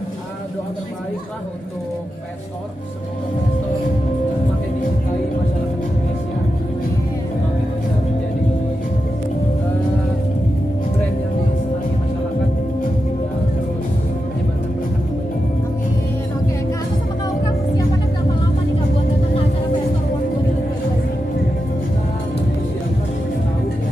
Eh, doa terbaik lah untuk Pastor semoga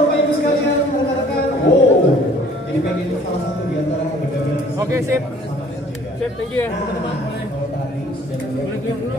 Bapak Ibu sekalian, oh. jadi pengen salah satu di antara. Oke, okay, sip. Sip, thank you ya, teman-teman. Boleh. Boleh dulu.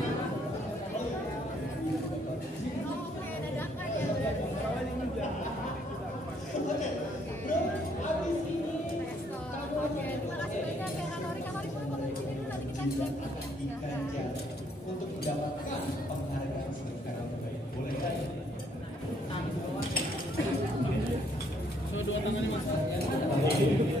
you.